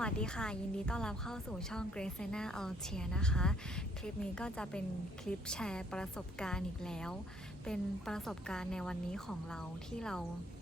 วัสดีค่ะ ยินดีต้อนรับเข้าสู่ช่อง g r a c e n a a l t i a นะคะ คลิปนี้ก็จะเป็นคลิปแชร์ประสบการณ์อีกแล้ว เป็นประสบการณ์ในวันนี้ของเราที่เรา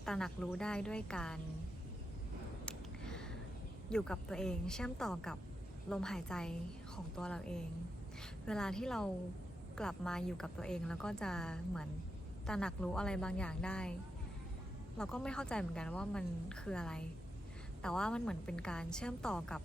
ตระหนักรู้ได้ด้วยการ อยู่กับตัวเองเชื่อมต่อกับลมหายใจของตัวเราเอง เวลาที่เรากลับมาอยู่กับตัวเองแล้วก็จะเหมือนตระหนักรู้อะไรบางอย่างได้ เราก็ไม่เข้าใจเหมือนกันว่ามันคืออะไร แต่ว่ามันเหมือนเป็นการเชื่อมต่อกับ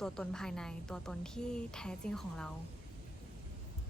ตัวตนภายในตัวตนที่แท้จริงของเรา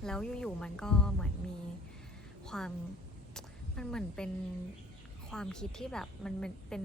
แล้วอยู่ๆมันก็เหมือนมีความมันเหมือนเป็นความคิดที่แบบมันเป็นเป็น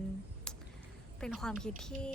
เป็นความคิดที่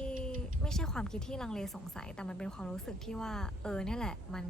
ไม่ใช่ความคิดที่ลังเลสงสัย แต่มันเป็นความรู้สึกที่ว่า เออเนี่ยแหละมัน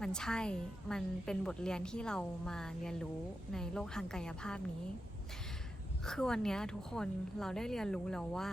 มันใช่ มันเป็นบทเรียนที่เรามาเรียนรู้ในโลกทางกายภาพนี้ คือวันนี้ทุกคนเราได้เรียนรู้แล้วว่า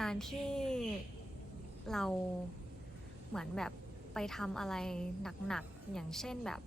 การที่เราเหมือนแบบไปทำอะไรหนักๆ อย่างเช่นแบบ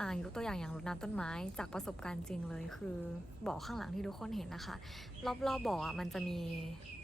อ่ายกตัวอย่างอย่างรดน้ำต้นไม้จากประสบการณ์จริงเลย คือบ่อข้างหลังที่ทุกคนเห็นนะคะ รอบๆบ่อมันจะมี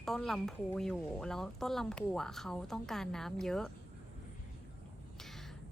ต้นลำพูอยู่ แล้วต้นลำพูอะเขาต้องการน้ำเยอะ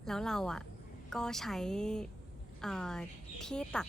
แล้วเราอะก็ใช้ที่ตัก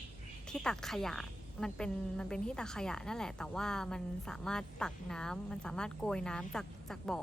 ที่ตักขยะ มันเป็นมันเป็นที่ตักขยะนั่นแหละ แต่ว่ามันสามารถตักน้ำมันสามารถโกยน้ำจากจากบ่อ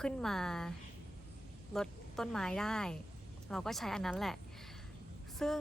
ขึ้นมาลดต้นไม้ได้ เราก็ใช้อันนั้นแหละ ซึ่ง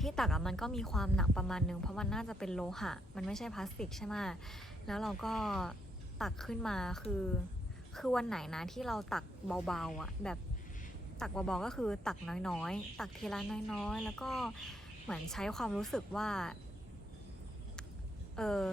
ที่ตักอะมันก็มีความหนักประมาณนึงเพราะมันน่าจะเป็นโลหะ มันไม่ใช่พลาสติกใช่ไหมแล้วเราก็ตักขึ้นมาคือ คือวันไหนนะที่เราตักเบาๆอะแบบตักเบาๆก็คือตักน้อยๆ ตักทีละน้อยๆ แล้วก็ เหมือนใช้ความรู้สึกว่า เออ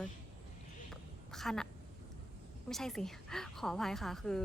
ขณะไม่ใช่สิ ขออภัยค่ะ คือ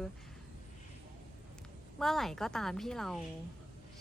เมื่อไหร่ก็ตามที่เรา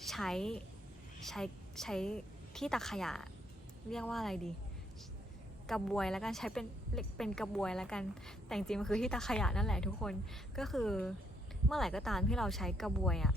ใช้ใช้ใช้ที่ตักขยะ เรียกว่าอะไรดี กระบวยแล้วกันใช้เป็นเป็นกระบวยแล้วกัน แต่จริงมันคือที่ตักขยะนั่นแหละทุกคนก็คือ เมื่อไหร่ก็ตามที่เราใช้กระบวยอะ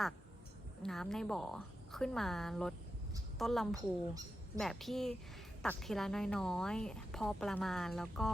ตักน้ำในบ่อขึ้นมาลด ต้นลำพู แบบที่ตักทีละน้อยๆ พอประมาณแล้วก็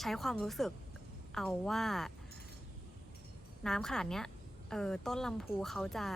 ใช้ความรู้สึกเอาว่า น้ำขนาดเนี้ยเออต้นลำพูเขาจะ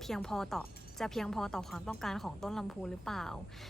เพียงพอต่อจะเพียงพอต่อความต้องการของต้นลำพูหรือเปล่า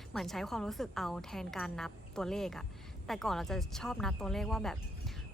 เหมือนใช้ความรู้สึกเอาแทนการนับตัวเลขอะแต่ก่อนเราจะชอบนับตัวเลขว่าแบบ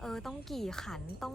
เออต้องกี่ขันต้อง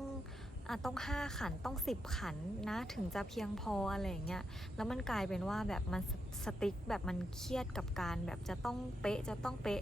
อะต้องห้าขันต้องสิบขันนะถึงจะเพียงพออะไรอย่างเงี้ยแล้วมันกลายเป็นว่าแบบมันสสติ๊กแบบมันเครียดกับการแบบจะต้องเป๊ะจะต้องเป๊ะ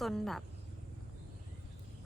จนแบบ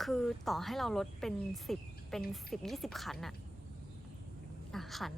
คือต่อให้เราลดเป็นสิบเป็นสิบยี่สิบขันอะอะขัน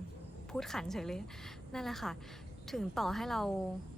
พูดขันเฉยเลยนั่นแหละค่ะ ถึงต่อให้เรา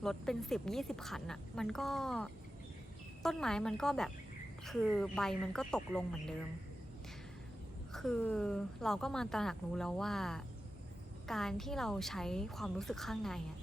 ลดเป็นสิบยี่สิบขันอะมันก็ต้นไม้มันก็แบบคือใบมันก็ตกลงเหมือนเดิม คือเราก็มาตระหนักรู้แล้วว่า การที่เราใช้ความรู้สึกข้างในอะ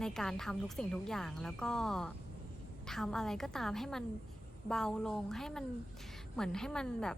ในการทำทุกสิ่งทุกอย่างแล้วก็ทำอะไรก็ตามให้มันเบาลงให้มันเหมือนให้มันแบบ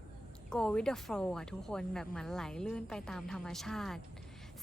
go with the flow อะทุกคนแบบเหมือนไหลลื่นไปตามธรรมชาติ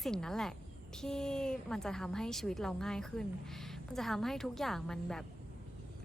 สิ่งนั้นแหละที่มันจะทำให้ชีวิตเราง่ายขึ้น มันจะทำให้ทุกอย่างมันแบบ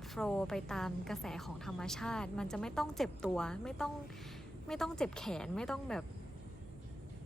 โฟลว์ไปตามกระแสของธรรมชาติ มันจะไม่ต้องเจ็บตัวไม่ต้อง ไม่ต้องเจ็บแขนไม่ต้องแบบ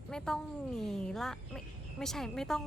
ไม่ต้องมีละไม่ไม่ใช่ไม่ต้อง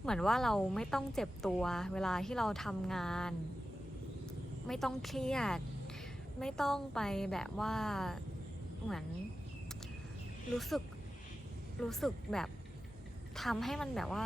เหมือนว่าเราไม่ต้องเจ็บตัว เวลาที่เราทำงาน ไม่ต้องเครียด ไม่ต้องไปแบบว่าเหมือน รู้สึกรู้สึกแบบทำให้มันแบบว่า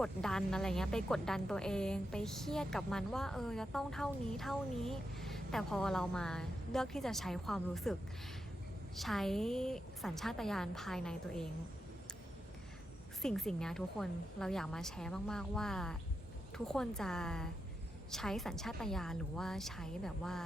กดดันอะไรเงี้ยไปกดดันตัวเองไปเครียดกับมันว่าเออจะต้องเท่านี้เท่านี้ แต่พอเรามาเลือกที่จะใช้ความรู้สึก ใช้สัญชาตญาณภายในตัวเอง สิ่งสิ่งเนี้ยทุกคนเราอยากมาแชร์มากๆว่า ทุกคนจะใช้สัญชาตญาณหรือว่าใช้แบบว่า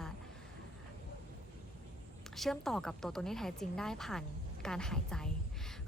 เชื่อมต่อกับตัวตนที่แท้จริงได้ผ่านการหายใจ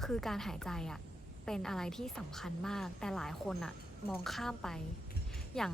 คือการหายใจอะ่ะเป็นอะไรที่สำคัญมาก แต่หลายคนอะมองข้ามไป อย่าง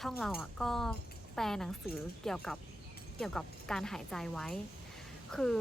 ช่องเราอะก็แปลหนังสือเกี่ยวกับเกี่ยวกับการหายใจไว้ คือ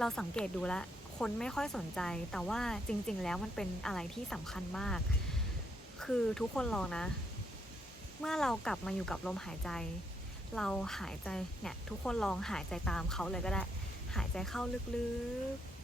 เราสังเกตดูแล้วคนไม่ค่อยสนใจ แต่ว่าจริง ๆ แล้วมันเป็นอะไรที่สำคัญมาก คือทุกคนลองนะ เมื่อเรากลับมาอยู่กับลมหายใจ เราหายใจเนี่ยทุกคนลองหายใจตามเขาเลยก็ได้ หายใจเข้าลึกๆ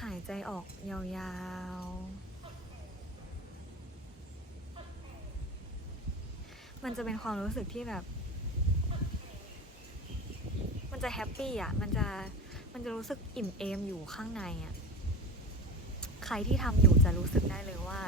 หายใจออกยาวๆ มันจะเป็นความรู้สึกที่แบบ จะแฮปปี้อะ มันจะมันจะรู้สึกอิ่มเอมอยู่ข้างในอะ ใครที่ทำอยู่จะรู้สึกได้เลยว่า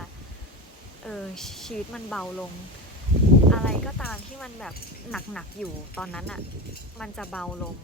เออชีวิตมันเบาลง อะไรก็ตามที่มันแบบหนักๆอยู่ตอนนั้นอะ มันจะเบาลง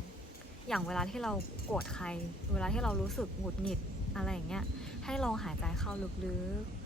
อย่างเวลาที่เราโกรธใคร เวลาที่เรารู้สึกหงุดหงิดอะไรอย่างเงี้ย ให้ลองหายใจเข้าลึกๆ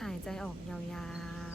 หายใจออกยาวๆ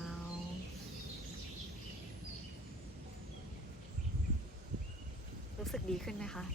รู้สึกดีขึ้นไหมคะ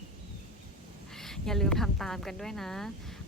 อย่าลืมทำตามกันด้วยนะ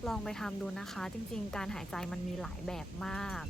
ลองไปทำดูนะคะ จริง ๆ การหายใจมันมีหลายแบบมาก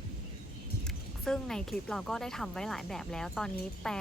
ซึ่งในคลิปเราก็ได้ทำไว้หลายแบบแล้ว ตอนนี้แปล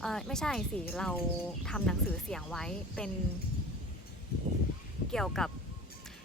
เออไม่ใช่สิเราทำหนังสือเสียงไว้เป็นเกี่ยวกับ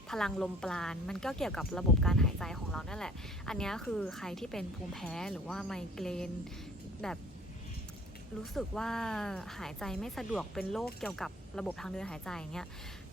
พลังลมปราณมันก็เกี่ยวกับระบบการหายใจของเรานั่นแหละ อันนี้คือใครที่เป็นภูมิแพ้หรือว่าไมเกรนแบบ รู้สึกว่าหายใจไม่สะดวกเป็นโรคเกี่ยวกับระบบทางเดินหายใจอย่างเงี้ย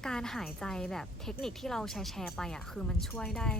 การหายใจแบบเทคนิคที่เราแชร์แชร์ไปอะคือมันช่วยได้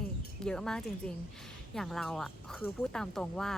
เยอะมากจริง ๆ อย่างเราอะคือพูดตามตรงว่า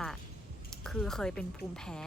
คือเคยเป็นภูมิแพ้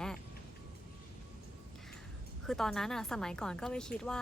คือตอนนั้นอะสมัยก่อนก็ไปคิดว่า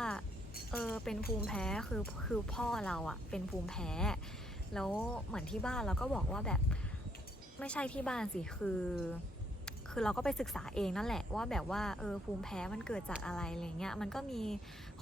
เออเป็นภูมิแพ้คือคือพ่อเราอะเป็นภูมิแพ้ แล้วเหมือนที่บ้านเราก็บอกว่าแบบไม่ใช่ที่บ้านสิคือ เราก็ไปศึกษาเองนั่นแหละว่าแบบว่าเออภูมิแพ้มันเกิดจากอะไรอะไรเงี้ยมันก็มี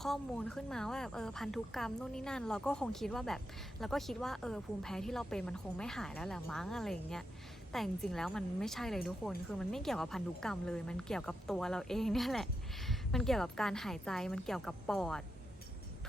ข้อมูลขึ้นมาว่าแบบเออพันธุกรรมนู่นนี่นั่น เราก็คงคิดว่าแบบเราก็คิดว่าเออภูมิแพ้ที่เราเป็นมันคงไม่หายแล้วแหละมั้งอะไรเงี้ยแต่จริงๆแล้วมันไม่ใช่เลยทุกคน คือมันไม่เกี่ยวกับพันธุกรรมเลย มันเกี่ยวกับตัวเราเองเนี่ยแหละ มันเกี่ยวกับการหายใจ มันเกี่ยวกับปอด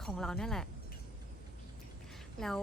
ของเราเนี่ยแหละ แล้ว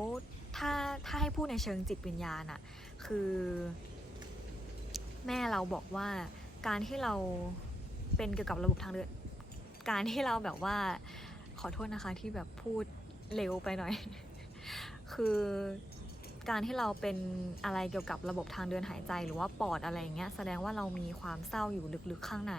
ถ้าถ้าให้พูดในเชิงจิตวิญญาณอะคือ แม่เราบอกว่าการที่เราเป็นเกี่ยวกับระบบทางเดิน การที่เราแบบว่าขอโทษนะคะที่แบบพูดเร็วไปหน่อย คือการที่เราเป็นอะไรเกี่ยวกับระบบทางเดินหายใจหรือว่าปอดอะไรอย่างเงี้ยแสดงว่าเรามีความเศร้าอยู่ลึกๆข้างใน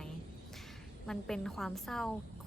มันเป็นความเศร้า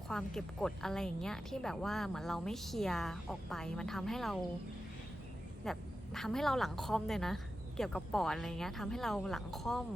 ความเก็บกดอะไรอย่างเงี้ยที่แบบว่าเหมือนเราไม่เคลียร์ออกไป มันทำให้เราแบบทำให้เราหลังคอมเลยนะ กี่ยวกับปอดอะไรเงี้ยทำให้เราหลังค่อม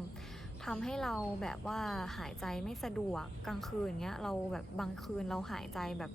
ทำให้เราแบบว่าหายใจไม่สะดวกกลางคืนเงี้ย เราแบบบางคืนเราหายใจแบบ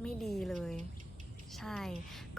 ไม่ดีเลย ใช่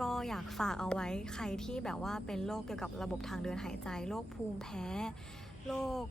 ก็อยากฝากเอาไว้ใครที่แบบว่าเป็นโรคเกี่ยวกับระบบทางเดินหายใจโรคภูมิแพ้โรค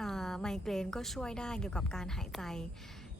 อ่าไมเกรนก็ช่วยได้เกี่ยวกับการหายใจ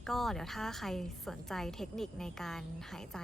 ก็เดี๋ยวถ้าใครสนใจเทคนิคในการหายใจ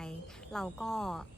เราก็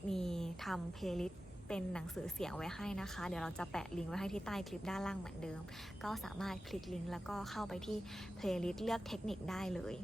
มีทำเพลย์ลิสต์ เป็นหนังสือเสียงไว้ให้นะคะ เดี๋ยวเราจะแปะลิงก์ไว้ให้ที่ใต้คลิปด้านล่างเหมือนเดิม ก็สามารถคลิกลิงก์แล้วก็เข้าไปที่เพลย์ลิสต์เลือกเทคนิคได้เลย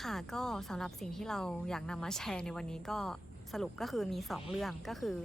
ค่ะก็สำหรับสิ่งที่เราอยากนำมาแชร์ในวันนี้ก็สรุปก็คือมี 2 เรื่องก็คือ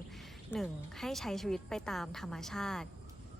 1. ให้ใช้ชีวิตไปตามธรรมชาติ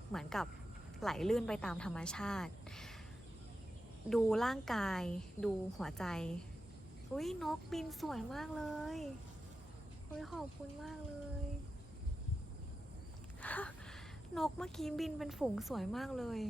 เหมือนกับไหลลื่นไปตามธรรมชาติ ดูร่างกาย ดูหัวใจ อุ้ยนกบินสวยมากเลยอุ้ยขอบคุณมากเลย นกเมื่อกี้บินเป็นฝูงสวยมากเลย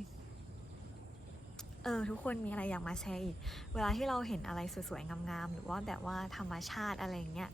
เออทุกคนมีอะไรอยากมาแชร์อีก เวลาที่เราเห็นอะไรสวยๆ งามๆ หรือว่าแบบว่าธรรมชาติอะไรเงี้ย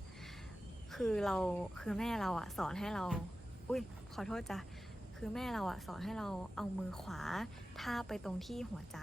คือเราคือแม่เราอะสอนให้เรา อุ้ยขอโทษจ้ะ คือแม่เราอะสอนให้เราเอามือขวาทาไปตรงที่หัวใจ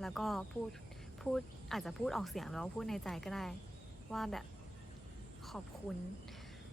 แล้วก็พูดพูดอาจจะพูดออกเสียงหรือว่าพูดในใจก็ได้ ว่าแบบขอบคุณ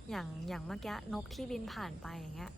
อย่างอย่างเมื่อกี้นกที่บินผ่านไปอย่างเงี้ย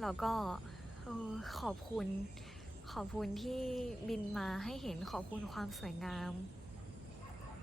เราก็ขอบคุณ ขอบคุณที่บินมาให้เห็นขอบคุณความสวยงาม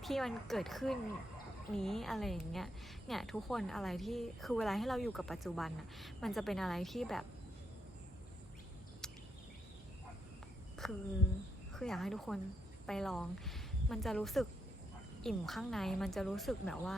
ที่มันเกิดขึ้นนี้อะไรอย่างเงี้ย เนี่ยทุกคนอะไรที่คือเวลาให้เราอยู่กับปัจจุบันอะมันจะเป็นอะไรที่แบบ คือคืออยากให้ทุกคนไปลอง มันจะรู้สึกอิ่มข้างใน มันจะรู้สึกแบบว่า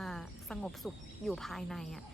สงบสุขอยู่ภายในอะ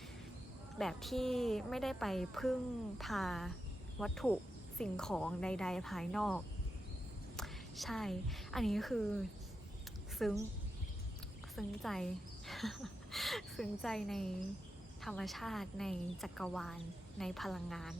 แบบที่ไม่ได้ไปพึ่งพาวัตถุสิ่งของใด ๆ ภายนอก ใช่ อันนี้คือซึ้ง ซึ้งใจ ซึ้งใจในธรรมชาติในจักรวาลในพลังงาน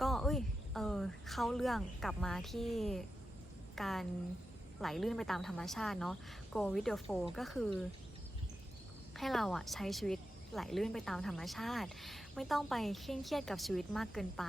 ก็เอ้ย เออ เข้าเรื่องกลับมาที่การไหลลื่นไปตามธรรมชาติเนาะ go with the flow ก็คือ ให้เราอะใช้ชีวิต ไหลลื่นไปตามธรรมชาติ ไม่ต้องไปเคร่งเครียดกับชีวิตมากเกินไป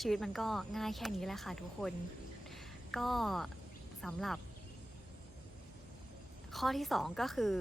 ชีวิตมันก็ง่ายแค่นี้แหละค่ะทุกคน ก็สำหรับ ข้อที่สองก็คือ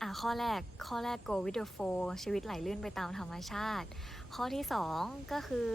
อะข้อแรกข้อแรก go with the flow ชีวิตไหลลื่นไปตามธรรมชาติ ข้อที่สองก็คือ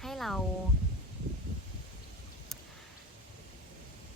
ให้เรา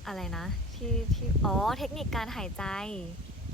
อะไรนะ ที่ที่อ๋อเทคนิคการหายใจ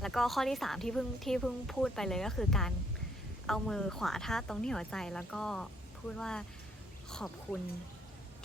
แล้วก็ข้อที่สามที่เพิ่งที่เพิ่งพูดไปเลยก็คือการเอามือขวาทาบตรงที่หัวใจแล้วก็พูดว่าขอบคุณ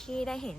ที่ได้เห็น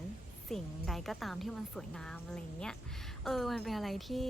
สิ่งใดก็ตามที่มันสวยงามอะไรเงี้ย เออ มันเป็นอะไรที่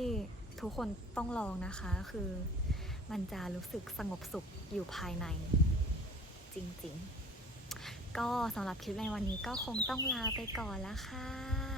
ทุกคนต้องลองนะคะ คือมันจะรู้สึกสงบสุขอยู่ภายใน จริงๆ ก็สำหรับคลิปในวันนี้ก็คงต้องลาไปก่อนแล้วค่ะ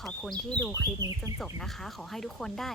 ขอบคุณที่ดูคลิปนี้จนจบนะคะ ขอให้ทุกคนได้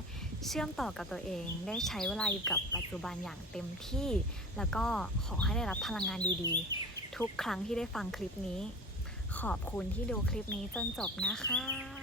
เชื่อมต่อกับตัวเอง ได้ใช้เวลาอยู่กับปัจจุบันอย่างเต็มที่ แล้วก็ขอให้ได้รับพลังงานดีๆ ทุกครั้งที่ได้ฟังคลิปนี้ ขอบคุณที่ดูคลิปนี้จนจบนะคะ